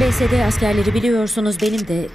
BSD askerleri biliyorsunuz benim de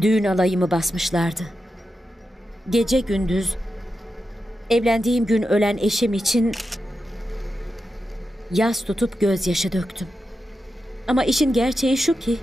düğün alayımı basmışlardı. Gece gündüz evlendiğim gün ölen eşim için yas tutup gözyaşı döktüm. Ama işin gerçeği şu ki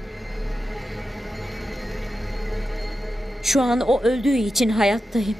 şu an o öldüğü için hayattayım.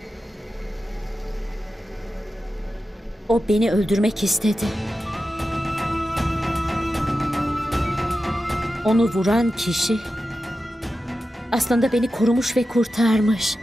O beni öldürmek istedi. Onu vuran kişi aslında beni korumuş ve kurtarmış.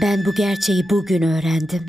Ben bu gerçeği bugün öğrendim.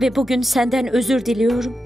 Ve bugün senden özür diliyorum.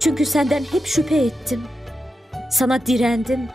Çünkü senden hep şüphe ettim. Sana direndim.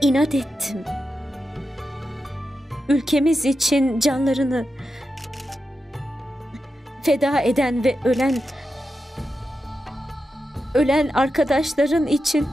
İnat ettim. Ülkemiz için canlarını feda eden ve ölen ölen arkadaşların için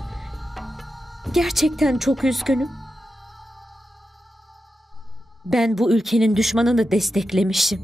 gerçekten çok üzgünüm. Ben bu ülkenin düşmanını desteklemişim.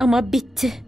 Ama bitti.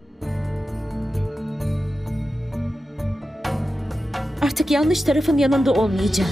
Artık yanlış tarafın yanında olmayacağım.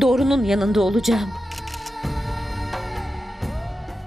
Doğrunun yanında olacağım.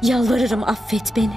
Yalvarırım affet beni.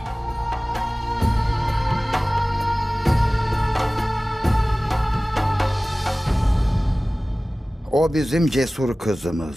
O bizim cesur kızımız.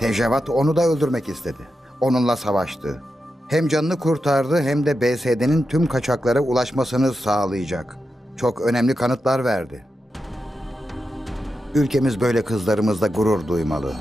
Tecavat onu da öldürmek istedi. Onunla savaştı. Hem canını kurtardı hem de BSD'nin tüm kaçaklara ulaşmasını sağlayacak. Çok önemli kanıtlar verdi. Ülkemiz böyle kızlarımızla gurur duymalı.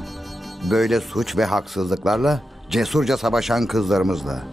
Böyle suç ve haksızlıklarla cesurca savaşan kızlarımızla.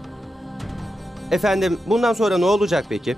Efendim bundan sonra ne olacak peki?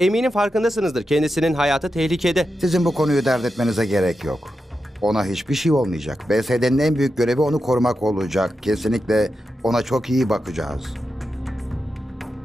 Eminim farkındasınızdır kendisinin hayatı tehlikede. Sizin bu konuyu dert etmenize gerek yok. Ona hiçbir şey olmayacak. BSD'nin en büyük görevi onu korumak olacak. Kesinlikle ona çok iyi bakacağız.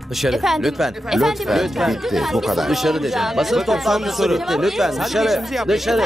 Dışarı. Efendim, lütfen. efendim, lütfen. lütfen, Bitti, lütfen, bu kadar. Dışarı dedim. Basın toplantısı bitti. Lütfen dışarı. Dışarı.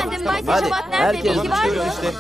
Hadi. Herkes Bilgi var mı? işte.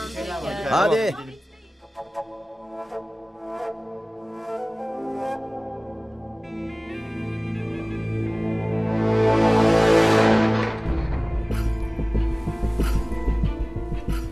Hadi.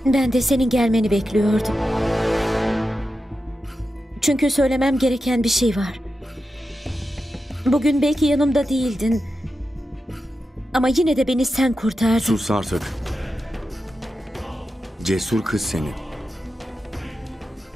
Ben de senin gelmeni bekliyordum. Çünkü söylemem gereken bir şey var. Bugün belki yanımda değildin. Ama yine de beni sen kurtardın. Sus artık. Cesur kız seni.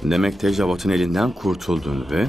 Demek Tecavat'ın elinden kurtuldun ve...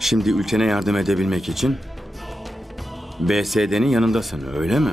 Şimdi ülkene yardım edebilmek için... BSD'nin yanındasın öyle mi?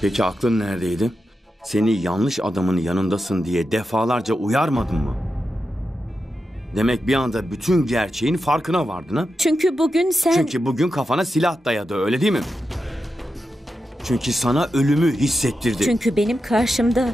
Peki aklın neredeydi? Seni yanlış adamın yanındasın diye defalarca uyarmadın mı? Demek bir anda bütün gerçeğin farkına vardın ha? Çünkü bugün sen... Çünkü bugün kafana silah dayadı öyle değil mi? Çünkü sana ölümü hissettirdi. Çünkü benim karşımda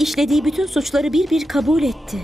işlediği bütün suçları bir bir kabul etti.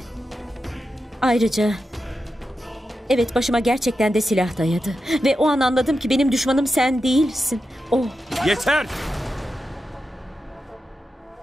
Ayrıca evet başıma gerçekten de silah dayadı ve o an anladım ki benim düşmanım sen değilsin. O. Yeter!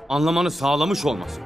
Anlamanı sağlamış olmasın.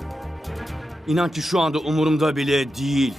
İnan ki şu anda umurumda bile değil.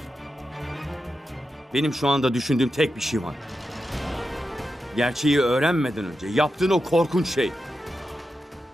Benim şu anda düşündüğüm tek bir şey var. Gerçeği öğrenmeden önce yaptığın o korkunç şey.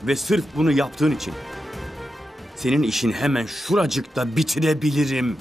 Ve sırf bunu yaptığın için senin işin hemen şuracıkta bitirebilirim.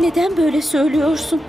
Neden böyle söylüyorsun?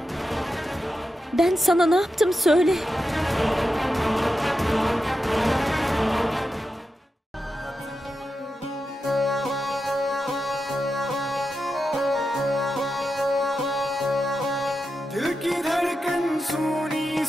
Ben sana ne yaptım söyle.